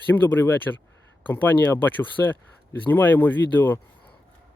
Всім добрий вечір. Компанія Бачу все. Знімаємо відео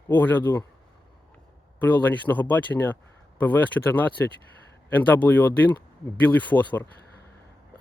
огляду прилада нічного бачення ПВС-14 NW1 білий фосфор.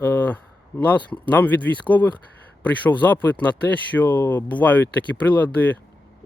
Е, нас, нам від військових прийшов запит на те, що бувають такі прилади,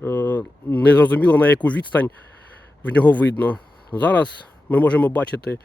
е, незрозуміло на яку відстань в нього видно. Зараз ми можемо бачити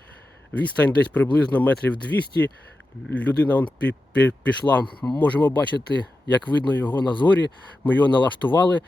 відстань десь приблизно метрів 200 людина он пі- пі- пішла. Можемо бачити, як видно його на зорі. Ми його налаштували.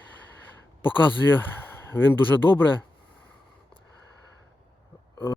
Показує він дуже добре. Е,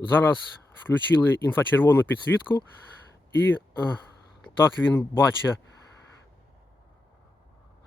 Зараз включили інфрачервону підсвітку, і е, так він бачить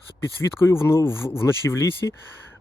з підсвіткою вночі в лісі.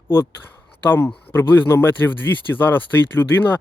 От там приблизно метрів 200 зараз стоїть людина,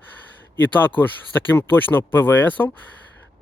і також з таким точно ПВСом.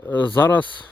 Е, Зараз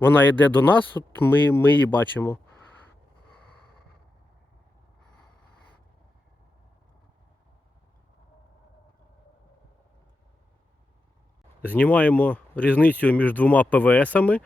вона йде до нас, от ми, ми її бачимо. Знімаємо різницю між двома ПВСами.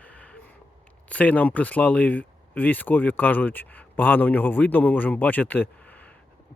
Цей нам прислали військові, кажуть, погано в нього видно. Ми можемо бачити,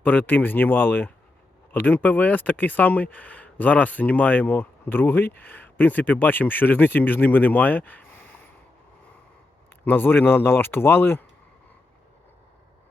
перед тим знімали один ПВС такий самий. Зараз знімаємо другий. В принципі, бачимо, що різниці між ними немає. На зорі на- налаштували.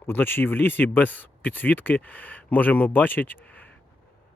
Вночі в лісі без підсвітки можемо бачити.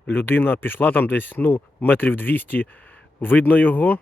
Людина пішла там десь ну, метрів 200, видно його.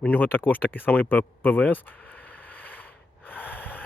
У нього також такий самий ПВС.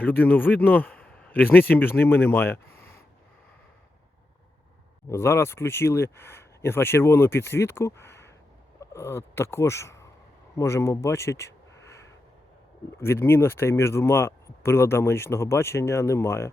Людину видно, різниці між ними немає. Зараз включили інфрачервону підсвітку. Також можемо бачити, відмінностей між двома приладами нічного бачення немає.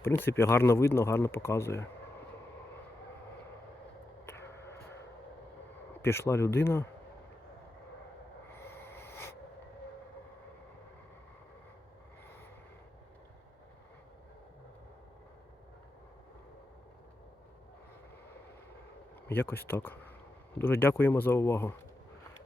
В принципі, гарно видно, гарно показує. Пішла людина. Якось так. Дуже дякуємо за увагу.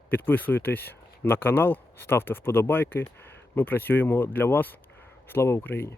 Підписуйтесь на канал, ставте вподобайки. Ми працюємо для вас. Слава Україні!